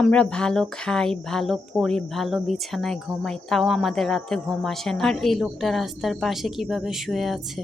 আমরা ভালো খাই ভালো পড়ি ভালো বিছানায় ঘুমাই তাও আমাদের রাতে ঘুম আসে না। আর এই লোকটা রাস্তার পাশে কীভাবে শুয়ে আছে?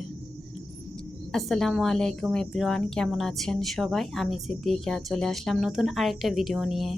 আসসালামু আলাইকুম এভরিওয়ান কেমন আছেন সবাই? আমি সিদ্দিকা চলে আসলাম নতুন আরেকটা ভিডিও নিয়ে।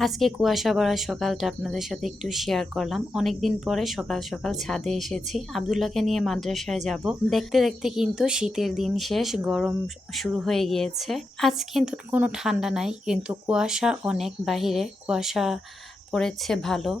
আজকে কুয়াশা ভরা সকালটা আপনাদের সাথে একটু শেয়ার করলাম। অনেক দিন পরে সকাল সকাল ছাদে এসেছি। আবদুল্লাহকে নিয়ে মাদ্রাসায় যাব। দেখতে দেখতে কিন্তু শীতের দিন শেষ, গরম শুরু হয়ে গিয়েছে। আজ কিন্তু কোনো ঠান্ডা নাই, কিন্তু কুয়াশা অনেক বাহিরে। কুয়াশা পড়েছে ভালো।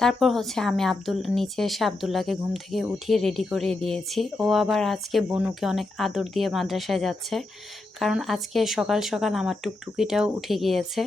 তারপর হচ্ছে আমি আব্দুল, নিচে এসে আবদুল্লাহকে ঘুম থেকে উঠিয়ে রেডি করে দিয়েছি। ও আবার আজকে বনুকে অনেক আদর দিয়ে মাদ্রাসায় যাচ্ছে। কারণ আজকে সকাল সকাল আমার টুকটুকিটাও উঠে গিয়েছে।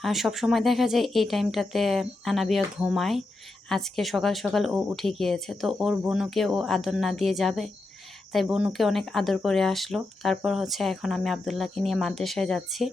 আর সব সময় দেখা যায় এই টাইমটাতে আনাবিয়া ঘুমায়। আজকে সকাল সকাল ও উঠে গিয়েছে। তো ওর বনুকে ও আদর না দিয়ে যাবে। তাই বনুকে অনেক আদর করে আসলো। তারপর হচ্ছে এখন আমি আবদুল্লাহকে নিয়ে মাদ্রাসায় যাচ্ছি।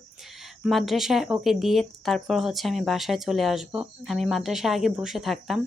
মাদ্রাসায় ওকে দিয়ে তারপর হচ্ছে আমি বাসায় চলে আসব। আমি মাদ্রাসায় আগে বসে থাকতাম।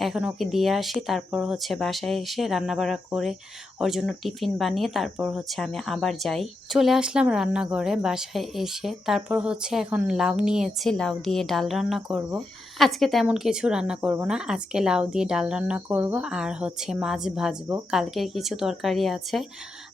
এখন ওকে দিয়ে আসি। তারপর হচ্ছে বাসায় এসে রান্নাবাড়া করে ওর জন্য টিফিন বানিয়ে তারপর হচ্ছে আমি আবার যাই। চলে আসলাম রান্নাঘরে বাসায় এসে। তারপর হচ্ছে এখন লাউ নিয়েছি, লাউ দিয়ে ডাল রান্না করব। আজকে তেমন কিছু রান্না করব না, আজকে লাউ দিয়ে ডাল রান্না করব আর হচ্ছে মাছ ভাজবো। কালকের কিছু তরকারি আছে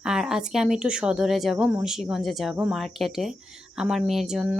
আর আজকে আমি একটু সদরে যাব, মুন্সীগঞ্জে যাব মার্কেটে আমার মেয়ের জন্য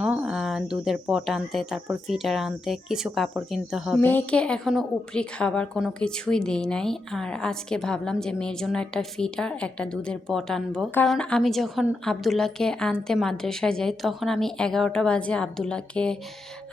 দুধের পট আনতে, তারপর ফিটার আনতে, কিছু কাপড় কিনতে হবে। মেয়েকে এখনও উপরি খাবার কোনো কিছুই দেই নাই। আর আজকে ভাবলাম যে মেয়ের জন্য একটা ফিটার একটা দুধের পট আনব। কারণ আমি যখন আবদুল্লাহকে আনতে মাদ্রাসায় যাই, তখন আমি এগারোটা বাজে আবদুল্লাহকে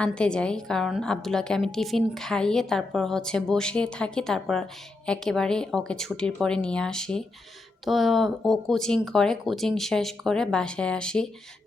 আনতে যাই। কারণ আবদুল্লাহকে আমি টিফিন খাইয়ে, তারপর হচ্ছে বসে থাকি, তারপর একেবারে ওকে ছুটির পরে নিয়ে আসি। তো ও কোচিং করে কোচিং শেষ করে বাসায় আসি।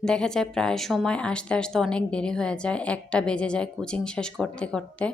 দেখা যায় প্রায় সময় আসতে আসতে অনেক দেরি হয়ে যায়, একটা বেজে যায় কোচিং শেষ করতে করতে।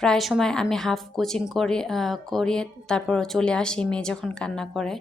প্রায় সময় আমি হাফ কোচিং করে করিয়ে তারপর চলে আসি, মেয়ে যখন কান্না করে।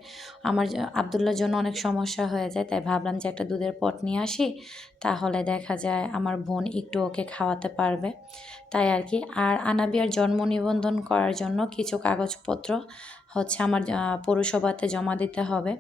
আমার আবদুল্লার জন্য অনেক সমস্যা হয়ে যায়, তাই ভাবলাম যে একটা দুধের পট নিয়ে আসি, তাহলে দেখা যায় আমার বোন একটু ওকে খাওয়াতে পারবে। তাই আর কি। আর আনাবিয়ার জন্ম নিবন্ধন করার জন্য কিছু কাগজপত্র হচ্ছে আমার পৌরসভাতে জমা দিতে হবে।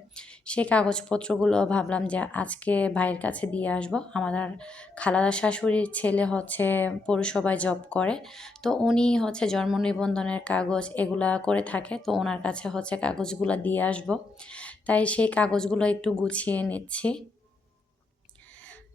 সেই কাগজপত্রগুলো ভাবলাম যে আজকে ভাইয়ের কাছে দিয়ে আসব। আমাদের খালাদা শাশুড়ির ছেলে হচ্ছে পৌরসভায় জব করে। তো উনি হচ্ছে জন্ম নিবন্ধনের কাগজ এগুলা করে থাকে। তো ওনার কাছে হচ্ছে কাগজগুলো দিয়ে আসব। তাই সেই কাগজগুলো একটু গুছিয়ে নিচ্ছি।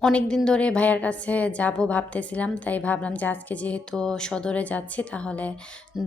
অনেক দিন ধরে ভাইয়ার কাছে যাব ভাবতেছিলাম, তাই ভাবলাম যে আজকে যেহেতু সদরে যাচ্ছি তাহলে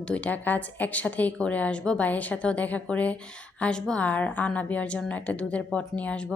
দুইটা কাজ একসাথেই করে আসব, ভাইয়ের সাথেও দেখা করে আসব আর আনাবিয়ার জন্য একটা দুধের পট নিয়ে আসব।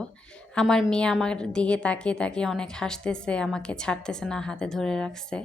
আমার মেয়ে আমার দিকে তাকিয়ে তাকিয়ে অনেক হাসতেছে, আমাকে ছাড়তেছে না, হাতে ধরে রাখছে।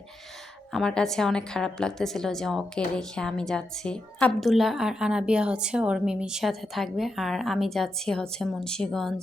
আমার কাছে অনেক খারাপ লাগতেছিল যে ওকে রেখে আমি যাচ্ছি। আবদুল্লাহ আর আনাবিয়া হচ্ছে ওর মিমির সাথে থাকবে আর আমি যাচ্ছি হচ্ছে মুন্সীগঞ্জ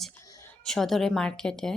সদরে মার্কেটে।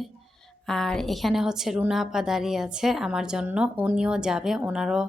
আর এখানে হচ্ছে রুনা আপা দাঁড়িয়ে আছে আমার জন্য। উনিও যাবে ওনারও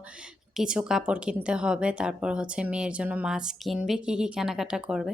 কিছু কাপড় কিনতে হবে। তারপর হচ্ছে মেয়ের জন্য মাছ কিনবে কি কি কেনাকাটা করবে।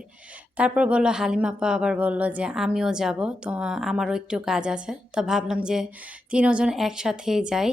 তারপর বলল হালিমাপা আবার বলল যে আমিও যাব তো আমারও একটু কাজ আছে। তো ভাবলাম যে তিনজন একসাথেই যাই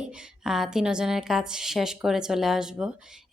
তিনজনের কাজ শেষ করে চলে আসব।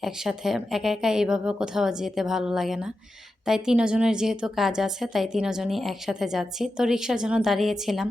একসাথে একা একা এইভাবে কোথাও যেতে ভালো লাগে না। তাই তিনজনের যেহেতু কাজ আছে তাই তিনজনই একসাথে যাচ্ছি। তো রিক্সার জন্য দাঁড়িয়েছিলাম।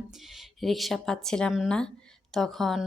রিক্সা পাচ্ছিলাম না। তখন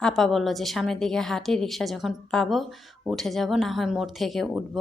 আপা বলল যে, সামনের দিকে হাঁটি, রিক্সা যখন পাবো, উঠে যাব, না হয় মোড় থেকে উঠব।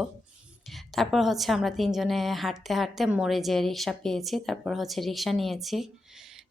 তারপর হচ্ছে আমরা তিনজনে হাঁটতে হাঁটতে মোড়ে যে রিক্সা পেয়েছি, তারপর হচ্ছে রিক্সা নিয়েছি।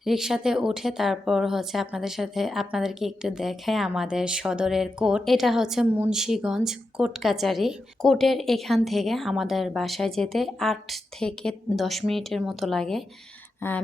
রিক্সাতে উঠে তারপর হচ্ছে আপনাদের সাথে, আপনাদেরকে একটু দেখায় আমাদের সদরের কোর্ট। এটা হচ্ছে মুন্সীগঞ্জ কোর্ট কাচারি। কোর্টের এখান থেকে আমাদের বাসায় যেতে আট থেকে দশ মিনিটের মতো লাগে।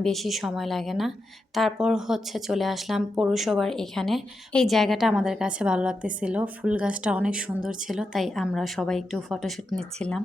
বেশি সময় লাগে না। তারপর হচ্ছে চলে আসলাম পৌরসভার এখানে। এই জায়গাটা আমাদের কাছে ভালো লাগতেছিল। ফুল গাছটা অনেক সুন্দর ছিল, তাই আমরা সবাই একটু ফটোশ্যুট নিচ্ছিলাম।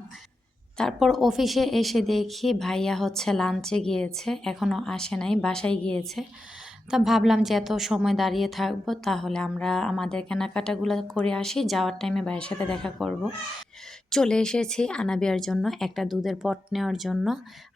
তারপর অফিসে এসে দেখি ভাইয়া হচ্ছে লাঞ্চে গিয়েছে এখনও আসে নাই, বাসায় গিয়েছে। তা ভাবলাম যে এত সময় দাঁড়িয়ে থাকব, তাহলে আমরা আমাদের কেনাকাটাগুলো করে আসি, যাওয়ার টাইমে ভাইয়ের সাথে দেখা করব। চলে এসেছি আনাবিয়ার জন্য, একটা দুধের পট নেওয়ার জন্য,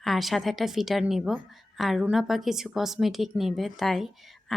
আর সাথে একটা ফিটার নিব। আর রুনাপা কিছু কসমেটিক নেবে, তাই।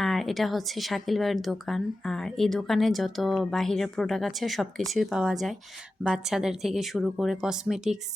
আর এটা হচ্ছে শাকিল ভাইয়ের দোকান। আর এই দোকানে যত বাহিরের প্রোডাক্ট আছে সব কিছুই পাওয়া যায়। বাচ্চাদের থেকে শুরু করে কসমেটিক্স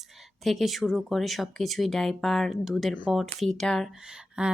থেকে শুরু করে সব কিছুই ডাইপার দুধের পট ফিটার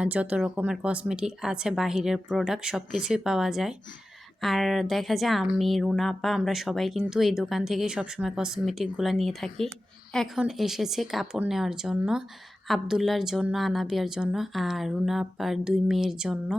যত রকমের কসমেটিক আছে, বাহিরের প্রোডাক্ট সব কিছুই পাওয়া যায়। আর দেখা যায়, আমি, রুনা আপা আমরা সবাই কিন্তু এই দোকান থেকে সবসময় কসমেটিকগুলো নিয়ে থাকি। এখন এসেছে কাপড় নেওয়ার জন্য। আবদুল্লার জন্য, আনাবিয়ার জন্য, আর রুনা আপার দুই মেয়ের জন্য,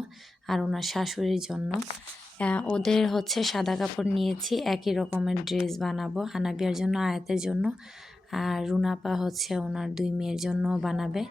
আর ওনার শাশুড়ির জন্য। ওদের হচ্ছে সাদা কাপড় নিয়েছি, একই রকমের ড্রেস বানাবো, আনাবিয়ার জন্য, আয়াতের জন্য, আর রুনাপা হচ্ছে ওনার দুই মেয়ের জন্য বানাবে।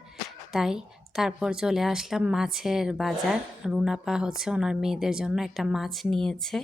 তাই তারপর চলে আসলাম মাছের বাজার। রুনাপা হচ্ছে ওনার মেয়েদের জন্য একটা মাছ নিয়েছে।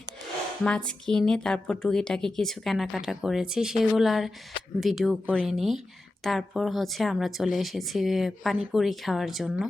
মাছ কিনে তারপর টুকিটাকি কিছু কেনাকাটা করেছি, সেগুলো আর ভিডিও করিনি। তারপর হচ্ছে আমরা চলে এসেছি পানিপুরি খাওয়ার জন্য।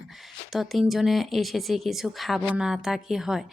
তো তিনজনে এসেছি, কিছু খাব না তা কি হয়?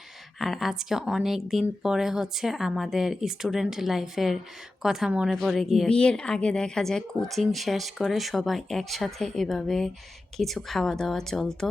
আর আজকে অনেক দিন পরে হচ্ছে আমাদের স্টুডেন্ট লাইফের কথা মনে পড়ে গিয়ে বিয়ের আগে দেখা যায় কোচিং শেষ করে সবাই একসাথে এভাবে কিছু খাওয়া দাওয়া চলতো।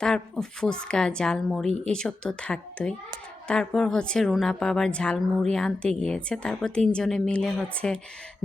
তার ফুচকা জালমুড়ি এসব তো থাকতোই। তারপর হচ্ছে রুনাপা আবার ঝালমুড়ি আনতে গিয়েছে। তারপর তিনজনে মিলে হচ্ছে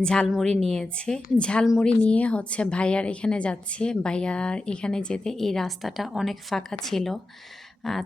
ঝালমুড়ি নিয়েছে। ঝালমুড়ি নিয়ে হচ্ছে ভাইয়ার এখানে যাচ্ছে। ভাইয়ার এখানে যেতে এই রাস্তাটা অনেক ফাঁকা ছিল।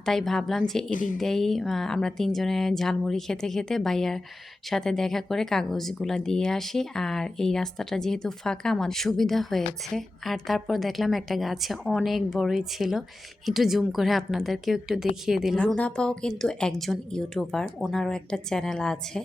তাই ভাবলাম যে এদিক দিয়েই আমরা তিনজনে ঝালমুড়ি খেতে খেতে ভাইয়ার সাথে দেখা করে কাগজগুলো দিয়ে আসি। আর এই রাস্তাটা যেহেতু ফাঁকা আমার সুবিধা হয়েছে। আর তারপর দেখলাম একটা গাছে অনেক বড়ই ছিল। একটু জুম করে আপনাদেরকেও একটু দেখিয়ে দিলাম। রুনাপাও কিন্তু একজন ইউটিউবার। ওনারও একটা চ্যানেল আছে।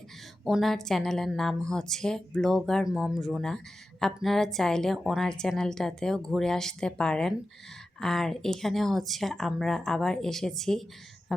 ওনার চ্যানেলের নাম হচ্ছে ব্লগার মম রুনা। আপনারা চাইলে ওনার চ্যানেলটাতেও ঘুরে আসতে পারেন। আর এখানে হচ্ছে আমরা আবার এসেছি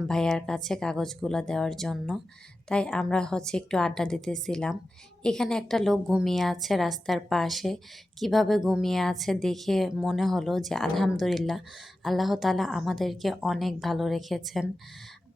ভাইয়ার কাছে কাগজগুলো দেওয়ার জন্য। তাই আমরা হচ্ছে একটু আড্ডা দিতেছিলাম। এখানে একটা লোক ঘুমিয়ে আছে রাস্তার পাশে। কীভাবে ঘুমিয়ে আছে দেখে মনে হলো যে, আলহামদুলিল্লাহ, আল্লাহ তালা আমাদেরকে অনেক ভালো রেখেছেন।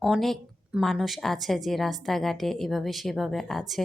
অনেক মানুষ আছে যে রাস্তাঘাটে এভাবে সেভাবে আছে।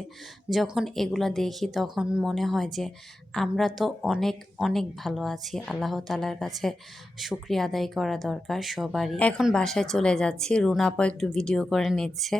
যখন এগুলো দেখি তখন মনে হয় যে আমরা তো অনেক অনেক ভালো আছি। আল্লাহ তালার কাছে শুক্রিয়া আদায় করা দরকার সবারই। এখন বাসায় চলে যাচ্ছি। রুনাপা একটু ভিডিও করে নিচ্ছে।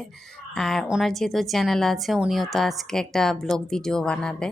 আর ওনার যেহেতু চ্যানেল আছে, উনিও তো আজকে একটা ব্লগ ভিডিও বানাবে।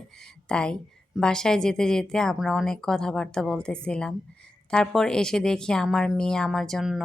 তাই বাসায় যেতে যেতে আমরা অনেক কথাবার্তা বলতেছিলাম। তারপর এসে দেখি আমার মেয়ে আমার জন্য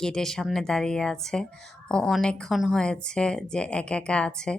গেটের সামনে দাঁড়িয়ে আছে। ও অনেকক্ষণ হয়েছে যে একা একা আছে।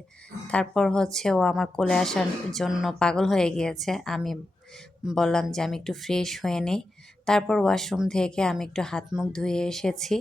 তারপর হচ্ছে ও আমার কোলে আসার জন্য পাগল হয়ে গিয়েছে। আমি বললাম যে আমি একটু ফ্রেশ হয়ে নিই। তারপর ওয়াশরুম থেকে আমি একটু হাত মুখ ধুয়ে এসেছি।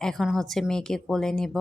এখন হচ্ছে মেয়েকে কোলে নিব।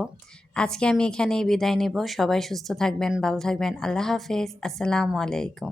আজকে আমি এখানেই বিদায় নিব। সবাই সুস্থ থাকবেন, ভালো থাকবেন। আল্লাহ হাফেজ। আসসালামু আলাইকুম।